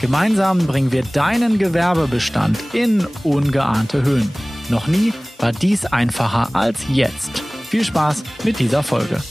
Gemeinsam bringen wir deinen Gewerbebestand in ungeahnte Höhen. Noch nie war dies einfacher als jetzt. Viel Spaß mit dieser Folge.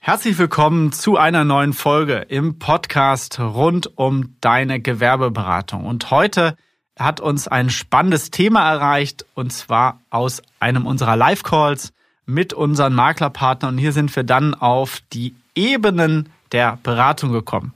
Herzlich willkommen zu einer neuen Folge im Podcast rund um deine Gewerbeberatung. Und heute hat uns ein spannendes Thema erreicht und zwar aus einem unserer Live-Calls mit unseren Maklerpartnern. Und hier sind wir dann auf die Ebenen der Beratung gekommen.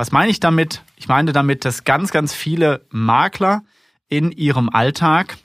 Was meine ich damit? Ich meine damit, dass ganz, ganz viele Makler in ihrem Alltag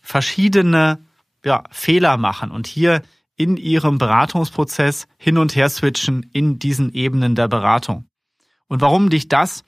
verschiedene ja, Fehler machen und hier in ihrem Beratungsprozess hin und her switchen in diesen Ebenen der Beratung. Und warum dich das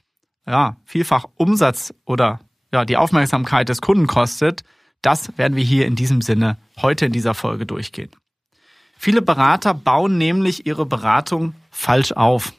ja, vielfach Umsatz oder ja, die Aufmerksamkeit des Kunden kostet, das werden wir hier in diesem Sinne heute in dieser Folge durchgehen. Viele Berater bauen nämlich ihre Beratung falsch auf.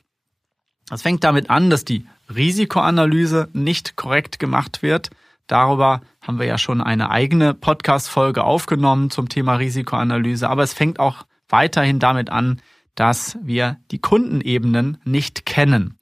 Das fängt damit an, dass die Risikoanalyse nicht korrekt gemacht wird. Darüber haben wir ja schon eine eigene Podcast-Folge aufgenommen zum Thema Risikoanalyse. Aber es fängt auch weiterhin damit an, dass wir die Kundenebenen nicht kennen.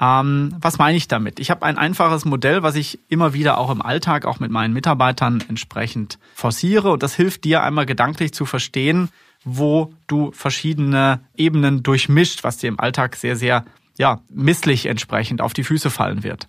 Ähm, was meine ich damit? Ich habe ein einfaches Modell, was ich immer wieder auch im Alltag, auch mit meinen Mitarbeitern entsprechend forciere. Und das hilft dir einmal gedanklich zu verstehen, wo du verschiedene Ebenen durchmischt, was dir im Alltag sehr, sehr ja, misslich entsprechend auf die Füße fallen wird.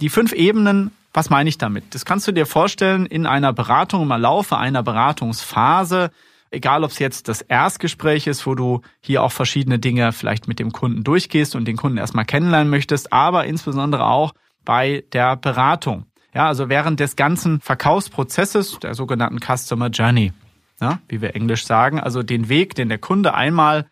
Die fünf Ebenen, was meine ich damit? Das kannst du dir vorstellen in einer Beratung, im Laufe einer Beratungsphase, egal ob es jetzt das Erstgespräch ist, wo du hier auch verschiedene Dinge vielleicht mit dem Kunden durchgehst und den Kunden erstmal kennenlernen möchtest, aber insbesondere auch bei der Beratung. Ja, also während des ganzen Verkaufsprozesses, der sogenannten Customer Journey, ja, wie wir Englisch sagen, also den Weg, den der Kunde einmal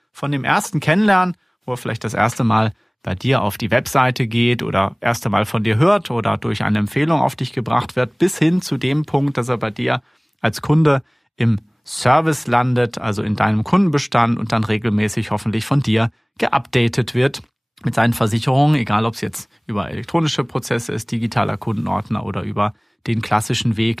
von dem ersten Kennenlernen wo er vielleicht das erste Mal bei dir auf die Webseite geht oder erste Mal von dir hört oder durch eine Empfehlung auf dich gebracht wird, bis hin zu dem Punkt, dass er bei dir als Kunde im Service landet, also in deinem Kundenbestand und dann regelmäßig hoffentlich von dir geupdatet wird mit seinen Versicherungen, egal ob es jetzt über elektronische Prozesse ist, digitaler Kundenordner oder über den klassischen Weg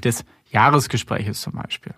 des Jahresgespräches zum Beispiel.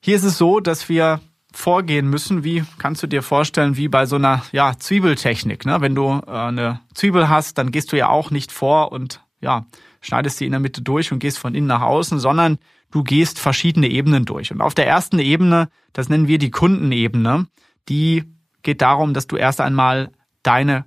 Hier ist es so, dass wir vorgehen müssen, wie kannst du dir vorstellen, wie bei so einer ja, Zwiebeltechnik. Ne? Wenn du äh, eine Zwiebel hast, dann gehst du ja auch nicht vor und ja, schneidest sie in der Mitte durch und gehst von innen nach außen, sondern du gehst verschiedene Ebenen durch. Und auf der ersten Ebene, das nennen wir die Kundenebene, die geht darum, dass du erst einmal deine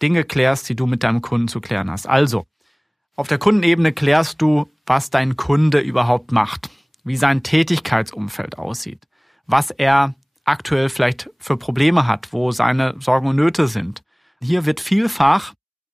Dinge klärst, die du mit deinem Kunden zu klären hast. Also, auf der Kundenebene klärst du, was dein Kunde überhaupt macht, wie sein Tätigkeitsumfeld aussieht was er aktuell vielleicht für Probleme hat, wo seine Sorgen und Nöte sind. Hier wird vielfach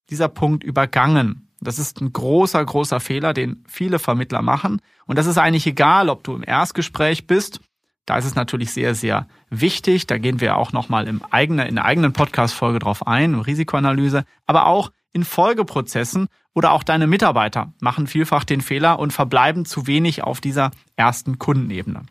dieser Punkt übergangen. Das ist ein großer, großer Fehler, den viele Vermittler machen. Und das ist eigentlich egal, ob du im Erstgespräch bist. Da ist es natürlich sehr, sehr wichtig. Da gehen wir auch nochmal in der eigenen Podcast-Folge drauf ein, Risikoanalyse. Aber auch in Folgeprozessen oder auch deine Mitarbeiter machen vielfach den Fehler und verbleiben zu wenig auf dieser ersten Kundenebene.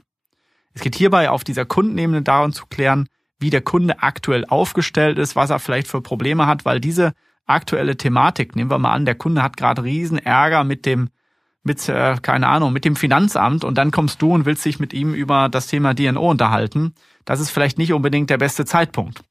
Es geht hierbei auf dieser Kundenebene darum zu klären, wie der Kunde aktuell aufgestellt ist, was er vielleicht für Probleme hat, weil diese aktuelle Thematik, nehmen wir mal an, der Kunde hat gerade riesen Ärger mit dem, mit, äh, keine Ahnung, mit dem Finanzamt und dann kommst du und willst dich mit ihm über das Thema DNO unterhalten. Das ist vielleicht nicht unbedingt der beste Zeitpunkt.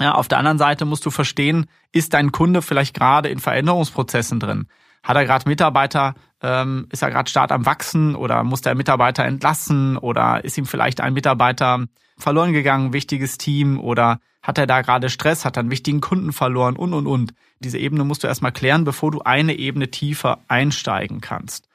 Ja, auf der anderen Seite musst du verstehen, ist dein Kunde vielleicht gerade in Veränderungsprozessen drin? Hat er gerade Mitarbeiter, ähm, ist er gerade stark am Wachsen oder muss der Mitarbeiter entlassen oder ist ihm vielleicht ein Mitarbeiter verloren gegangen, wichtiges Team oder hat er da gerade Stress, hat er einen wichtigen Kunden verloren und, und, und. Diese Ebene musst du erstmal klären, bevor du eine Ebene tiefer einsteigen kannst.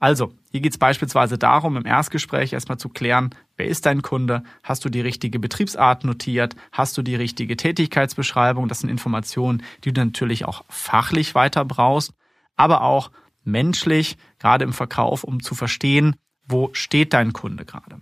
Also, hier geht es beispielsweise darum, im Erstgespräch erstmal zu klären, wer ist dein Kunde, hast du die richtige Betriebsart notiert, hast du die richtige Tätigkeitsbeschreibung, das sind Informationen, die du natürlich auch fachlich weiter brauchst aber auch menschlich, gerade im Verkauf, um zu verstehen, wo steht dein Kunde gerade.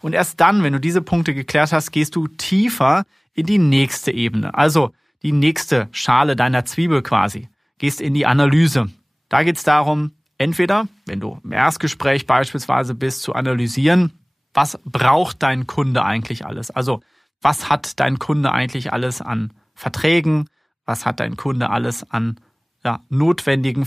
Und erst dann, wenn du diese Punkte geklärt hast, gehst du tiefer in die nächste Ebene, also die nächste Schale deiner Zwiebel quasi. gehst in die Analyse. Da geht es darum, entweder, wenn du im Erstgespräch beispielsweise bist, zu analysieren, was braucht dein Kunde eigentlich alles? Also, was hat dein Kunde eigentlich alles an Verträgen? Was hat dein Kunde alles an ja, notwendigen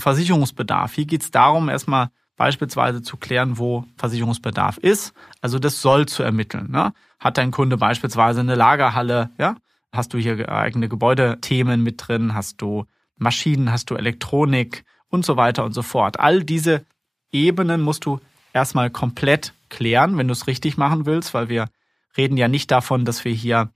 Versicherungsbedarf? Hier geht es darum, erstmal beispielsweise zu klären, wo Versicherungsbedarf ist. Also das soll zu ermitteln. Ne? Hat dein Kunde beispielsweise eine Lagerhalle? Ja? Hast du hier eigene Gebäudethemen mit drin? Hast du Maschinen? Hast du Elektronik? Und so weiter und so fort. All diese Ebenen musst du erstmal komplett klären, wenn du es richtig machen willst, weil wir reden ja nicht davon, dass wir hier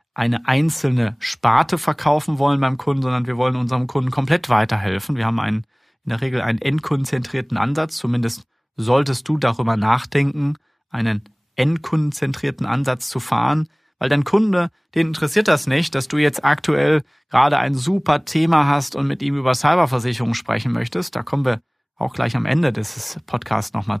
eine einzelne Sparte verkaufen wollen beim Kunden, sondern wir wollen unserem Kunden komplett weiterhelfen. Wir haben einen in der Regel einen endkundenzentrierten Ansatz. Zumindest solltest du darüber nachdenken, einen endkundenzentrierten Ansatz zu fahren, weil dein Kunde, den interessiert das nicht, dass du jetzt aktuell gerade ein super Thema hast und mit ihm über Cyberversicherung sprechen möchtest. Da kommen wir auch gleich am Ende des Podcasts nochmal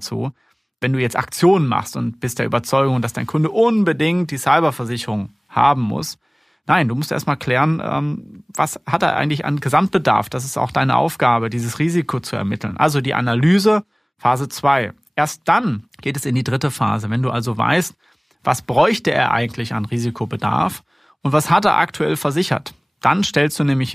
zu. Wenn du jetzt Aktionen machst und bist der Überzeugung, dass dein Kunde unbedingt die Cyberversicherung haben muss, Nein, du musst erstmal klären, ähm, was hat er eigentlich an Gesamtbedarf? Das ist auch deine Aufgabe, dieses Risiko zu ermitteln. Also die Analyse, Phase zwei. Erst dann geht es in die dritte Phase. Wenn du also weißt, was bräuchte er eigentlich an Risikobedarf und was hat er aktuell versichert, dann stellst du nämlich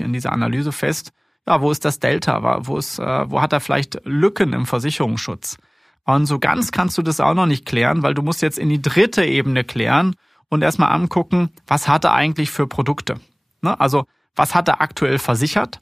in dieser Analyse fest, ja, wo ist das Delta? Wo, ist, äh, wo hat er vielleicht Lücken im Versicherungsschutz? Und so ganz kannst du das auch noch nicht klären, weil du musst jetzt in die dritte Ebene klären und erstmal angucken, was hat er eigentlich für Produkte. Ne? Also was hat er aktuell versichert?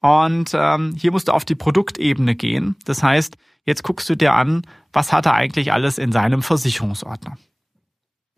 Und ähm, hier musst du auf die Produktebene gehen. Das heißt, jetzt guckst du dir an, was hat er eigentlich alles in seinem Versicherungsordner.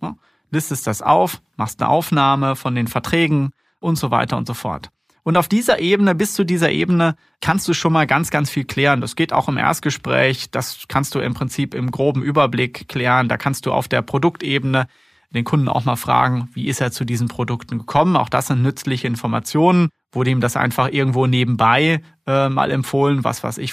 Ne? Listest das auf, machst eine Aufnahme von den Verträgen und so weiter und so fort. Und auf dieser Ebene, bis zu dieser Ebene, kannst du schon mal ganz, ganz viel klären. Das geht auch im Erstgespräch. Das kannst du im Prinzip im groben Überblick klären. Da kannst du auf der Produktebene den Kunden auch mal fragen, wie ist er zu diesen Produkten gekommen. Auch das sind nützliche Informationen. Wurde ihm das einfach irgendwo nebenbei äh, mal empfohlen, was weiß ich,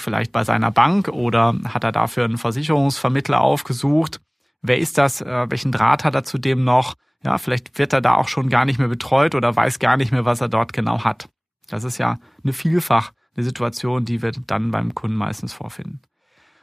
vielleicht bei seiner Bank oder hat er dafür einen Versicherungsvermittler aufgesucht? Wer ist das? Äh, welchen Draht hat er zu dem noch? Ja, vielleicht wird er da auch schon gar nicht mehr betreut oder weiß gar nicht mehr, was er dort genau hat. Das ist ja eine vielfach eine Situation, die wir dann beim Kunden meistens vorfinden.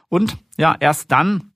Und ja, erst dann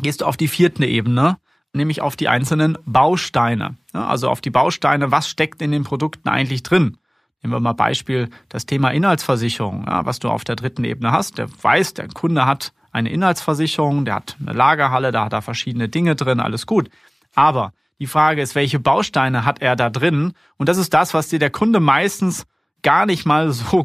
gehst du auf die vierte Ebene, nämlich auf die einzelnen Bausteine. Also auf die Bausteine, was steckt in den Produkten eigentlich drin? Nehmen wir mal Beispiel das Thema Inhaltsversicherung, was du auf der dritten Ebene hast. Der weiß, der Kunde hat eine Inhaltsversicherung, der hat eine Lagerhalle, da hat er verschiedene Dinge drin, alles gut. Aber die Frage ist, welche Bausteine hat er da drin? Und das ist das, was dir der Kunde meistens gar nicht mal so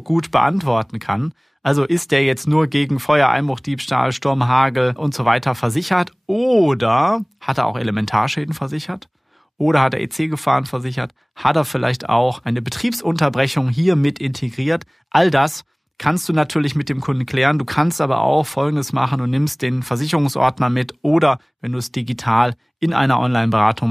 gut beantworten kann. Also ist der jetzt nur gegen Feuer, Einbruch, Diebstahl, Sturm, Hagel und so weiter versichert oder hat er auch Elementarschäden versichert? Oder hat er EC-Gefahren versichert? Hat er vielleicht auch eine Betriebsunterbrechung hier mit integriert? All das kannst du natürlich mit dem Kunden klären. Du kannst aber auch Folgendes machen und nimmst den Versicherungsordner mit oder wenn du es digital in einer Online-Beratung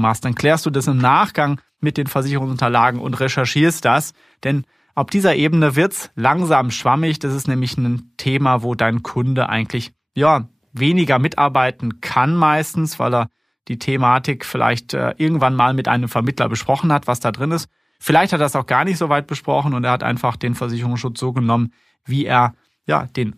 machst, dann klärst du das im Nachgang mit den Versicherungsunterlagen und recherchierst das. Denn auf dieser Ebene wird's langsam schwammig. Das ist nämlich ein Thema, wo dein Kunde eigentlich ja weniger mitarbeiten kann meistens, weil er die Thematik vielleicht äh, irgendwann mal mit einem Vermittler besprochen hat, was da drin ist. Vielleicht hat er das auch gar nicht so weit besprochen und er hat einfach den Versicherungsschutz so genommen, wie er ja den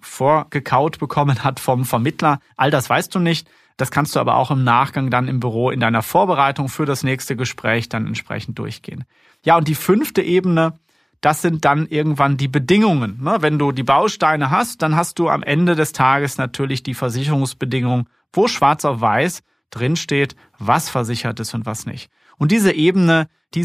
vorgekaut bekommen hat vom Vermittler. All das weißt du nicht. Das kannst du aber auch im Nachgang dann im Büro in deiner Vorbereitung für das nächste Gespräch dann entsprechend durchgehen. Ja, und die fünfte Ebene, das sind dann irgendwann die Bedingungen. Ne? Wenn du die Bausteine hast, dann hast du am Ende des Tages natürlich die Versicherungsbedingungen, wo schwarz auf weiß drinsteht, was versichert ist und was nicht. Und diese Ebene, die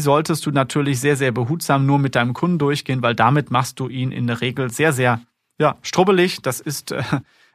solltest du natürlich sehr, sehr behutsam nur mit deinem Kunden durchgehen, weil damit machst du ihn in der Regel sehr, sehr ja, strubbelig. Das ist äh,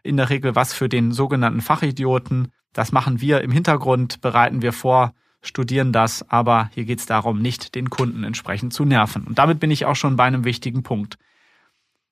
in der Regel was für den sogenannten Fachidioten. Das machen wir im Hintergrund, bereiten wir vor, studieren das, aber hier geht es darum, nicht den Kunden entsprechend zu nerven. Und damit bin ich auch schon bei einem wichtigen Punkt.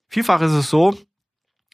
Vielfach ist es so,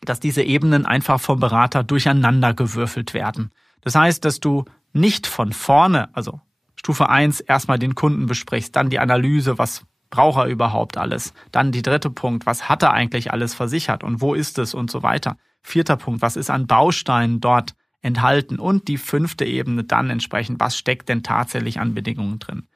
dass diese Ebenen einfach vom Berater durcheinander gewürfelt werden. Das heißt, dass du nicht von vorne, also Stufe eins erstmal den Kunden besprichst, dann die Analyse, was braucht er überhaupt alles, dann die dritte Punkt, was hat er eigentlich alles versichert und wo ist es und so weiter. Vierter Punkt, was ist an Bausteinen dort enthalten und die fünfte Ebene dann entsprechend, was steckt denn tatsächlich an Bedingungen drin.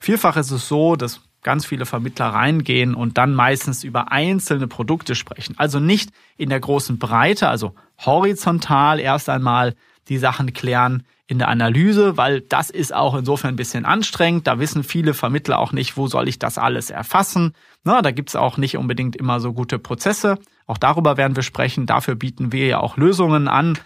Vielfach ist es so, das ganz viele Vermittler reingehen und dann meistens über einzelne Produkte sprechen. Also nicht in der großen Breite, also horizontal erst einmal die Sachen klären in der Analyse, weil das ist auch insofern ein bisschen anstrengend. Da wissen viele Vermittler auch nicht, wo soll ich das alles erfassen. Na, da gibt's auch nicht unbedingt immer so gute Prozesse. Auch darüber werden wir sprechen. Dafür bieten wir ja auch Lösungen an,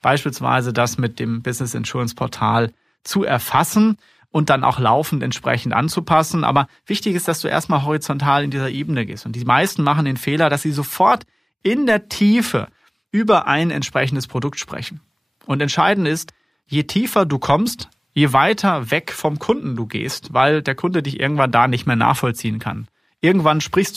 beispielsweise das mit dem Business Insurance Portal zu erfassen und dann auch laufend entsprechend anzupassen. Aber wichtig ist, dass du erstmal horizontal in dieser Ebene gehst. Und die meisten machen den Fehler, dass sie sofort in der Tiefe über ein entsprechendes Produkt sprechen. Und entscheidend ist, je tiefer du kommst, je weiter weg vom Kunden du gehst, weil der Kunde dich irgendwann da nicht mehr nachvollziehen kann. Irgendwann sprichst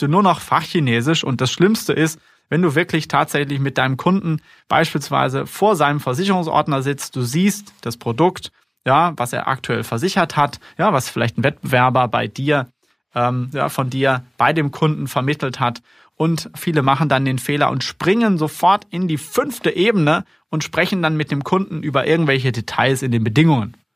du nur noch Fachchinesisch und das Schlimmste ist, wenn du wirklich tatsächlich mit deinem Kunden beispielsweise vor seinem Versicherungsordner sitzt, du siehst das Produkt, ja, was er aktuell versichert hat, ja, was vielleicht ein Wettbewerber bei dir, ähm, ja, von dir bei dem Kunden vermittelt hat. Und viele machen dann den Fehler und springen sofort in die fünfte Ebene und sprechen dann mit dem Kunden über irgendwelche Details in den Bedingungen.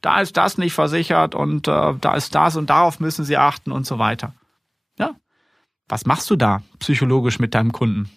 Da ist das nicht versichert und äh, da ist das und darauf müssen Sie achten und so weiter. Ja. Was machst du da psychologisch mit deinem Kunden?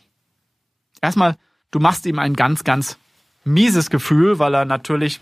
Erstmal, du machst ihm ein ganz, ganz mieses Gefühl, weil er natürlich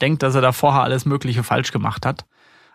denkt, dass er da vorher alles Mögliche falsch gemacht hat.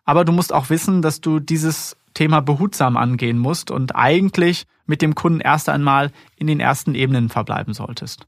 Aber du musst auch wissen, dass du dieses Thema behutsam angehen musst und eigentlich mit dem Kunden erst einmal in den ersten Ebenen verbleiben solltest.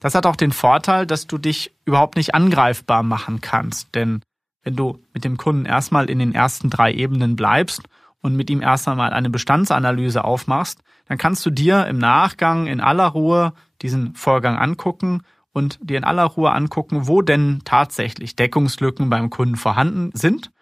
Das hat auch den Vorteil, dass du dich überhaupt nicht angreifbar machen kannst, denn wenn du mit dem Kunden erstmal in den ersten drei Ebenen bleibst und mit ihm erst einmal eine Bestandsanalyse aufmachst, dann kannst du dir im Nachgang in aller Ruhe diesen Vorgang angucken und dir in aller Ruhe angucken, wo denn tatsächlich Deckungslücken beim Kunden vorhanden sind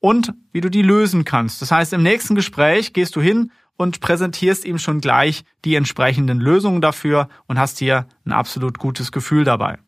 und wie du die lösen kannst. Das heißt, im nächsten Gespräch gehst du hin und präsentierst ihm schon gleich die entsprechenden Lösungen dafür und hast hier ein absolut gutes Gefühl dabei.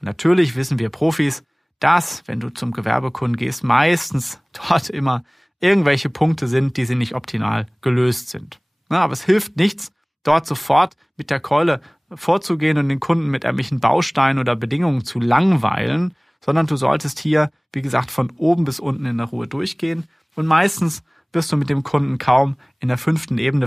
Und natürlich wissen wir Profis, dass, wenn du zum Gewerbekunden gehst, meistens dort immer irgendwelche Punkte sind, die sie nicht optimal gelöst sind. Aber es hilft nichts, dort sofort mit der Keule vorzugehen und den Kunden mit irgendwelchen Bausteinen oder Bedingungen zu langweilen, sondern du solltest hier, wie gesagt, von oben bis unten in der Ruhe durchgehen. Und meistens wirst du mit dem Kunden kaum in der fünften Ebene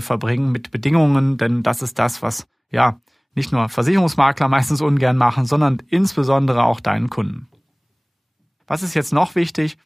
verbringen mit Bedingungen, denn das ist das, was ja nicht nur Versicherungsmakler meistens ungern machen, sondern insbesondere auch deinen Kunden. Was ist jetzt noch wichtig?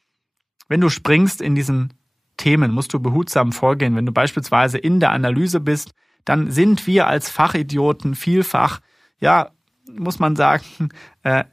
Wenn du springst in diesen Themen, musst du behutsam vorgehen. Wenn du beispielsweise in der Analyse bist, dann sind wir als Fachidioten vielfach, ja, muss man sagen, äh,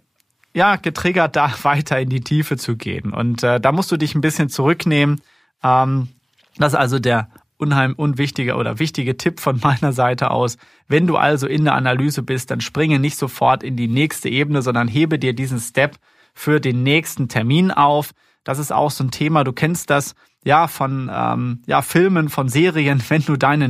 ja, getriggert, da weiter in die Tiefe zu gehen. Und äh, da musst du dich ein bisschen zurücknehmen. Ähm, das ist also der unheim unwichtige oder wichtige Tipp von meiner Seite aus. Wenn du also in der Analyse bist, dann springe nicht sofort in die nächste Ebene, sondern hebe dir diesen Step für den nächsten Termin auf. Das ist auch so ein Thema. Du kennst das ja von ähm, ja Filmen, von Serien. Wenn du deine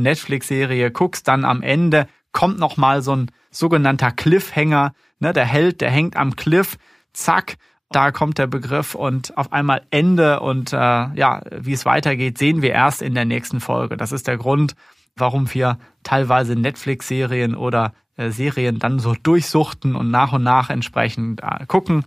Netflix-Serie guckst, dann am Ende kommt noch mal so ein sogenannter Cliffhanger. Ne, der Held, der hängt am Cliff. Zack, da kommt der Begriff und auf einmal Ende und äh, ja, wie es weitergeht, sehen wir erst in der nächsten Folge. Das ist der Grund, warum wir teilweise Netflix-Serien oder äh, Serien dann so durchsuchten und nach und nach entsprechend äh, gucken,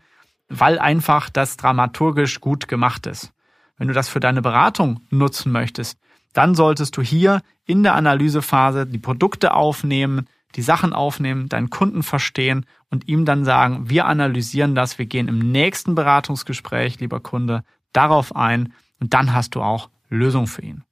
weil einfach das dramaturgisch gut gemacht ist. Wenn du das für deine Beratung nutzen möchtest, dann solltest du hier in der Analysephase die Produkte aufnehmen, die Sachen aufnehmen, deinen Kunden verstehen und ihm dann sagen, wir analysieren das, wir gehen im nächsten Beratungsgespräch, lieber Kunde, darauf ein und dann hast du auch Lösung für ihn.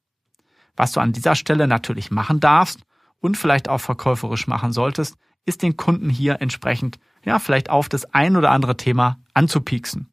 Was du an dieser Stelle natürlich machen darfst und vielleicht auch verkäuferisch machen solltest, ist den Kunden hier entsprechend, ja, vielleicht auf das ein oder andere Thema anzupieksen.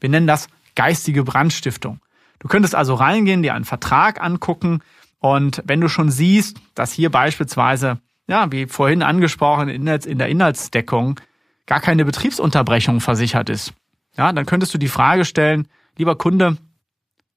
Wir nennen das geistige Brandstiftung. Du könntest also reingehen, dir einen Vertrag angucken und wenn du schon siehst, dass hier beispielsweise ja, wie vorhin angesprochen, in der Inhaltsdeckung gar keine Betriebsunterbrechung versichert ist. Ja, dann könntest du die Frage stellen, lieber Kunde,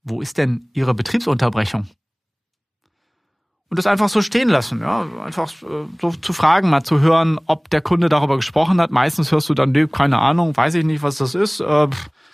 wo ist denn Ihre Betriebsunterbrechung? Und das einfach so stehen lassen, ja, einfach äh, so zu fragen, mal zu hören, ob der Kunde darüber gesprochen hat. Meistens hörst du dann, nee, keine Ahnung, weiß ich nicht, was das ist, äh,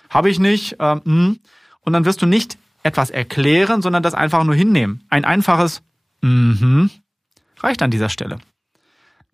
habe ich nicht. Äh, hm. Und dann wirst du nicht etwas erklären, sondern das einfach nur hinnehmen. Ein einfaches Mhm reicht an dieser Stelle.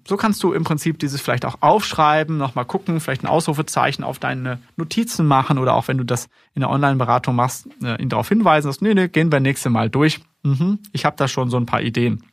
so kannst du im Prinzip dieses vielleicht auch aufschreiben, nochmal gucken, vielleicht ein Ausrufezeichen auf deine Notizen machen oder auch wenn du das in der Online-Beratung machst, äh, ihn darauf hinweisen, dass, nee, nee, gehen wir nächste Mal durch. Mhm, ich habe da schon so ein paar Ideen.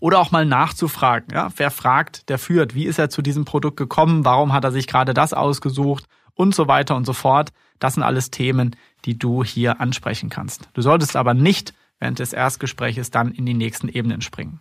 Oder auch mal nachzufragen, ja, wer fragt, der führt, wie ist er zu diesem Produkt gekommen, warum hat er sich gerade das ausgesucht und so weiter und so fort. Das sind alles Themen, die du hier ansprechen kannst. Du solltest aber nicht während des Erstgespräches dann in die nächsten Ebenen springen.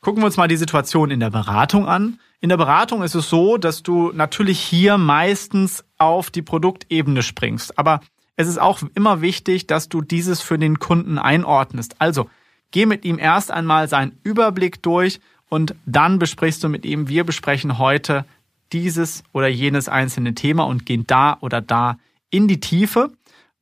Gucken wir uns mal die Situation in der Beratung an. In der Beratung ist es so, dass du natürlich hier meistens auf die Produktebene springst. Aber es ist auch immer wichtig, dass du dieses für den Kunden einordnest. Also geh mit ihm erst einmal seinen Überblick durch und dann besprichst du mit ihm, wir besprechen heute dieses oder jenes einzelne Thema und gehen da oder da in die Tiefe.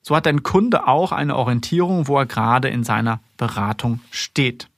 So hat dein Kunde auch eine Orientierung, wo er gerade in seiner Beratung steht.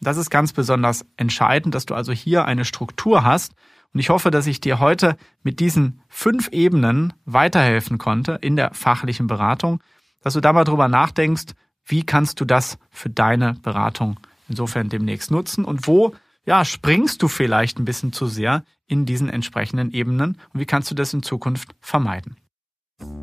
Das ist ganz besonders entscheidend, dass du also hier eine Struktur hast. Und ich hoffe, dass ich dir heute mit diesen fünf Ebenen weiterhelfen konnte in der fachlichen Beratung, dass du da mal drüber nachdenkst, wie kannst du das für deine Beratung insofern demnächst nutzen und wo ja, springst du vielleicht ein bisschen zu sehr in diesen entsprechenden Ebenen und wie kannst du das in Zukunft vermeiden?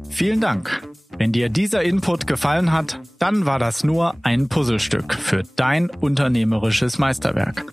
Vielen Dank. Wenn dir dieser Input gefallen hat, dann war das nur ein Puzzlestück für dein unternehmerisches Meisterwerk.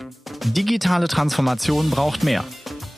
Digitale Transformation braucht mehr.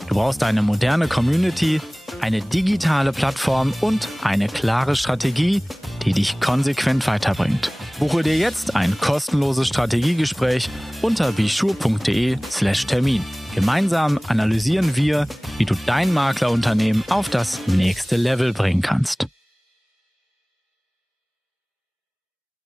Du brauchst eine moderne Community, eine digitale Plattform und eine klare Strategie, die dich konsequent weiterbringt. Buche dir jetzt ein kostenloses Strategiegespräch unter bischur.de/slash Termin. Gemeinsam analysieren wir, wie du dein Maklerunternehmen auf das nächste Level bringen kannst.